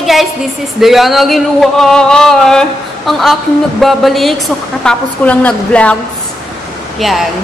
Hi guys, this is Diana Ginuar. Ang aking nagbabalik. So, katapos ko lang nag-vlogs. Yan.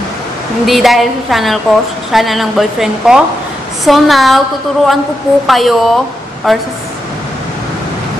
Hindi dahil sa channel ko, sa channel ng boyfriend ko. So now, tuturuan ko po kayo or.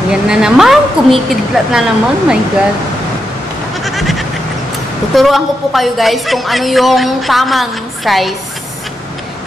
Yan na naman. Kumikidlat na naman. My God. Tuturuan ko po kayo guys kung ano yung tamang size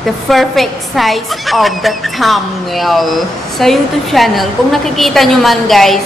the perfect size of the thumbnail sa YouTube channel. Kung nakikita nyo man guys,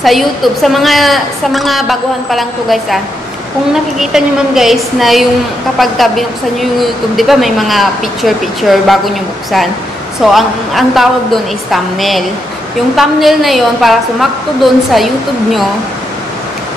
sa YouTube, sa mga sa mga baguhan pa lang to guys ah. Kung nakikita nyo man guys na yung kapag ka binuksan nyo yung YouTube, di ba may mga picture-picture bago nyo buksan. So, ang, ang tawag doon is thumbnail. Yung thumbnail na yon para sumakto doon sa YouTube nyo,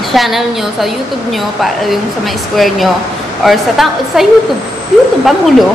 channel nyo, sa YouTube nyo, para yung sa may square nyo, or sa, sa YouTube. YouTube, ang gulo.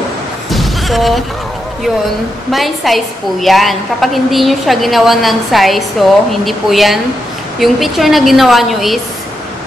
So, yun, may size po yan. Kapag hindi nyo siya ginawa ng size, so, hindi po yan. Yung picture na ginawa nyo is,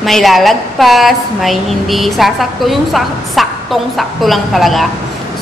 may lalagpas, may hindi sasakto. Yung saktong-sakto lang talaga.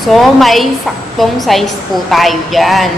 So, may saktong size po tayo dyan.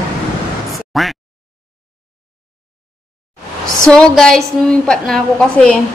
So, guys, lumipat na ako kasi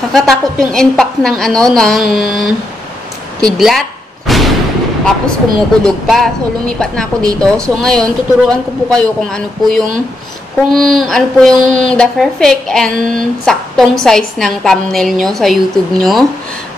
kakatakot yung impact ng ano, ng kidlat. Tapos kumukulog pa. So lumipat na ako dito. So ngayon tuturuan ko po kayo kung ano po yung kung ano po yung the perfect and saktong size ng thumbnail nyo sa YouTube nyo.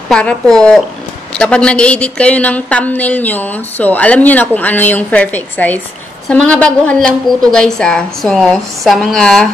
Para po kapag nag-edit kayo ng thumbnail nyo, so alam nyo na kung ano yung perfect size. Sa mga baguhan lang po to guys ah. So sa mga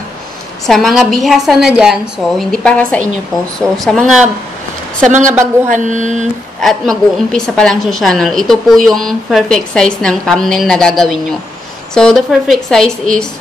sa mga bihasa na dyan, so hindi para sa inyo po. So sa mga sa mga baguhan at mag-uumpisa pa lang sa channel, ito po yung perfect size ng thumbnail na gagawin nyo. So, the perfect size is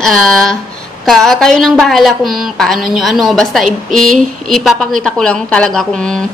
uh, ka kayo nang bahala kung paano nyo ano. Basta ipapakita ko lang talaga kung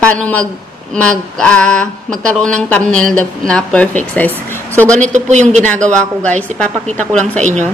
paano mag mag uh, magkaroon ng thumbnail na perfect size. So, ganito po yung ginagawa ko guys. Ipapakita ko lang sa inyo.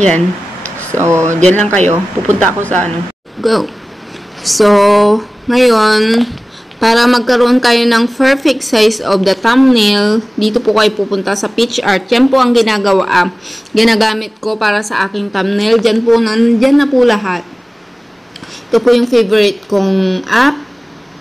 Yan. So, dyan lang kayo. Pupunta ako sa ano. Go! So, ngayon, para magkaroon kayo ng perfect size of the thumbnail, dito po kayo pupunta sa pitch art. Yan po ang ginagawa, uh, ginagamit ko para sa aking thumbnail. Diyan po, nandyan na po lahat. Ito po yung favorite kong app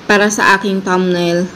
para sa aking thumbnail.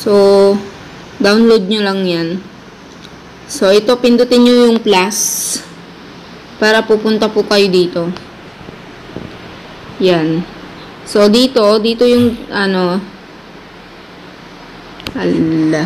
So, download nyo lang yan. So, ito, pindutin nyo yung plus para pupunta po kayo dito. Yan. So, dito, dito yung, ano, ala.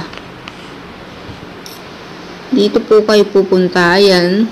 Dito po kayo pupunta. Yan.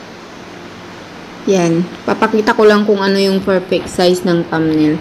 Yan. Papakita ko lang kung ano yung perfect size ng thumbnail.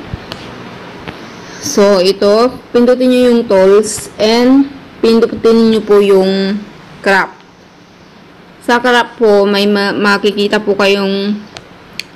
So, ito, pindutin nyo yung tools and pindutin nyo po yung crop. Sa crop po, may ma makikita po kayong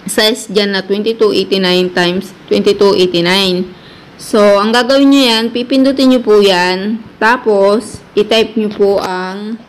size dyan na 2289 times 2289. So, ang gagawin nyo yan, pipindutin nyo po yan. Tapos, i-type nyo po ang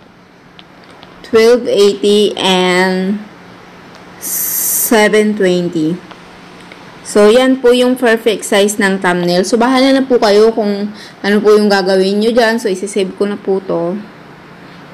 1280 and 720. So, yan po yung perfect size ng thumbnail. So, bahala na po kayo kung ano po yung gagawin nyo dyan. So, isi-save ko na po to.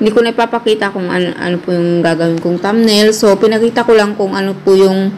Hindi ko na ipapakita kung ano, ano po yung gagawin kong thumbnail. So, pinakita ko lang kung ano po yung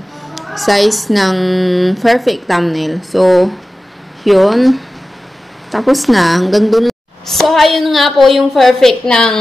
size ng perfect thumbnail. So, yun. Tapos na. Hanggang doon. So, ayun nga po yung perfect ng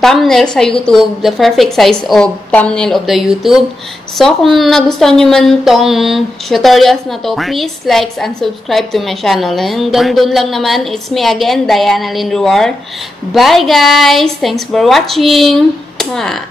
thumbnail sa YouTube. The perfect size of thumbnail of the YouTube. So, kung nagustuhan nyo man tong tutorials na to, please likes and subscribe to my channel. Hanggang doon lang naman. It's me again, Diana Lindruar. Bye guys! Thanks for watching! Mwah!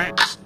Quack.